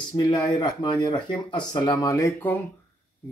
بسم الله الرحمن الرحیم السلام علیکم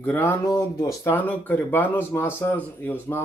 ګرانو دوستانو قربانو زما سره یو زما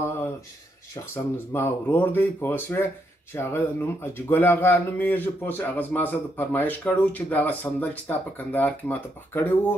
شخصا زما ورور دی پوسوي چې هغه نوم اجګل هغه نومېږي پوس هغه زما سره د فرمایش کړو چې دا صندل چې تا په کندهار کې ماته پخ کړی وو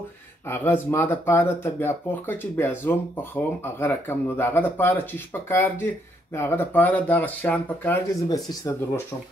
هغه زما د پاره ته بیا پوخ کړ چې بیا زوم پخوم هغه رقم نو د هغه د پاره چې شپه کار دی د هغه د پاره دغه شان په کار دي زه به څه ته دروښم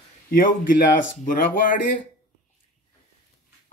یو ګلاس بوره غواړي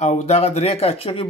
او دغه درې کاچوغې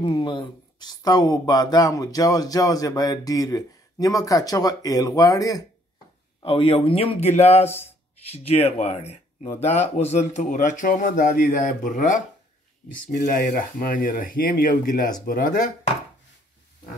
پسته او بادام او جوز جوز یې باید ډېر وي نیمه کاچوغه ایل غواړي او یو نیم ګلاس شیدې غواړي نو دا اوس دلته وراچوم دا دی دا بوره بسم الله الرحمن الرحیم یو ګلاس بوره ده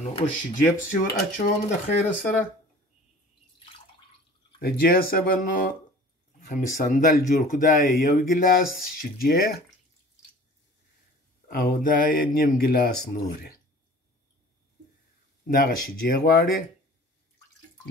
نو اوس شیدې پسې ور اچوم د خیره سره جه سبنو همي صندل جوړ کو دا یو ګلاس چې جه او دا یې نیم ګلاس نور دغه شي جه غواړي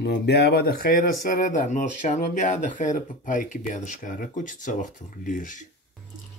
نو بیا به د خیره سره دا نور شان بیا د خیره په پای کې بیا د ښکاره کو چې څه وخت ورلیږي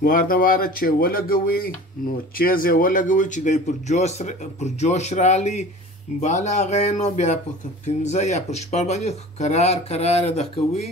وارده واره چې ولګوي نو چیز یې ولګوي چې دی پر جوش پر جوش رالی بالا غینو بیا په پنځه یا پر شپږ باندې قرار قرار د کوي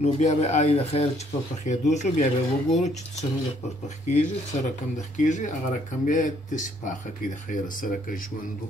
نو بیا به آی د خیر چې په پخېدو شو بیا به وګورو چې څنګه پر پخ کېږي څه رقم د کېږي هغه رقم بیا داسې پاخه کړي د خیره سره که ژوندو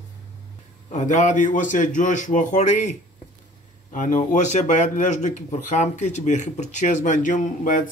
دا دی اوس یې جوش وخوړی انو اوس یې باید لږ لږ پر خام کې چې بیخي پر چیز باندې هم باید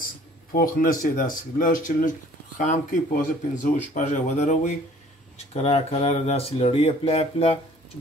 پوخ نه سي داسې لږ چې لږ خام کې پوزه پنځه شپږ یې ودروي چې کرار کرار داسې لړۍ یې پلا پلا چې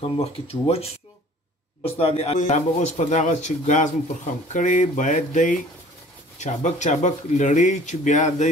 کم وخت کې چې وچ سو اوس دا به اوس په دغه چې ګاز مو پر خام کړی باید دی چابک چابک لړی چې بیا د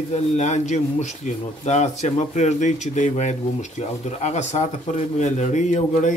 لاندې مشتلی نو دا چې مپرېږدي چې دی باید ومشتي او در هغه ساعت پورې لړی یو غړی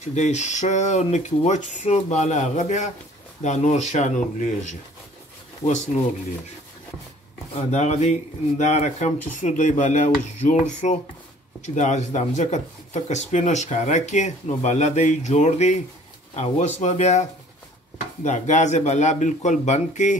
چې دی ښه نکي وچ سو بالا هغه بیا دا نور شا نور لیږي اوس نور لیږي دغه دی دا رقم چې سو دی بالا اوس جوړ سو چې دا د مځکه تک سپینه ښکاره کې نو بالا دی جوړ دی او اوس به بیا دا غاز بالا بالکل بند کی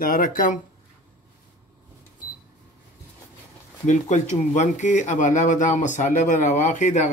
دا رقم بالکل چمبند کې اب علاوه دا مساله به راواخې دا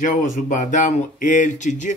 جوز و بادام و ایل چې جي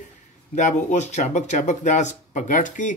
دا به اوس چابک چابک داس په ګټ کې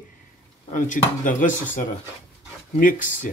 چې د غس سره میکس شي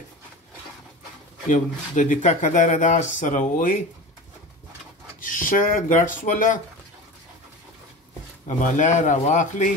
یو د دقیقه قدر دا سره وای ش ګټس ولا مالا را واخلي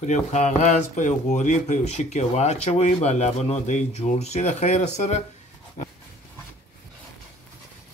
پر یو کاغذ په یو غوري په یو شي کې واچوي بالا بنو دی جوړ شي د خیر سره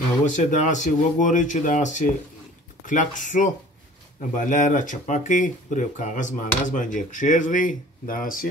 اوس یې داسې وګورئ چې داسې کلک سو بالا را چپه کړئ پر یو کاغذ ماغذ باندې یې کښېږدئ داسې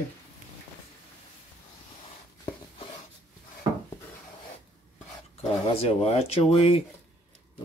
کاغذ یې واچوئ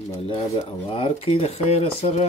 ملا به اوار کوي د خیر سره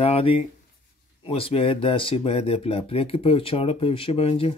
دا دی اوس به داسې به د پلا پرې کې په یو چاړه په یو شي باندې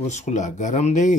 اوس خو لا ګرم دی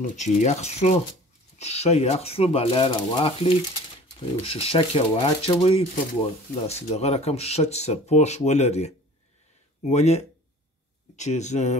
نو چې یخ شو ښه یخ شو بالا را واخلي په یو شیشه کې واچوئ په داسې دغه رقم ښه چې سرپوښ ولري ولې چې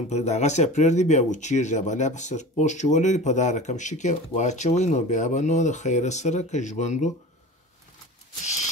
په دغه سي پرېږدي بیا وچیږي بلیا په سر پوښ چې ولري په دا رقم شي کې واچوي نو بیا به نو د خیره سره که ژوندو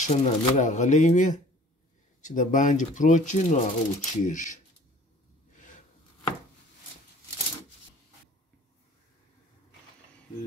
ښه نامي راغلی وي چې د باندې پروت شي نو هغه وچیږي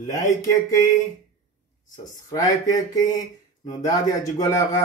لایک یې کړئ سبسکرایب یې کړئ نو دا دی اجګل هغه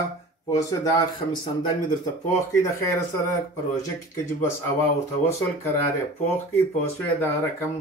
اوس دا خمس صندل مې درته پوخ کړي د خیر سره په روژه کې که بس اوا ورته وسول قرار یې پوخ کړي په اوسوې دا رقم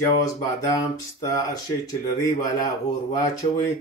جواز بادام پسته ارشي چې لري بالا غور واچوي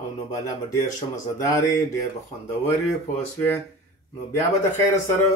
او نو بالا به ډېر ښه مزداري ډېر به خوندور وي په اوسوې نو بیا به د خیر سره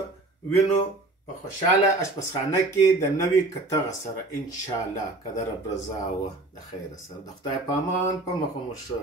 وینو په خوشاله اشپزخانه کې د نوي کتغه سره ان شاء الله قدر برزا و د خیر سره د خدای پامان په مخ مو شه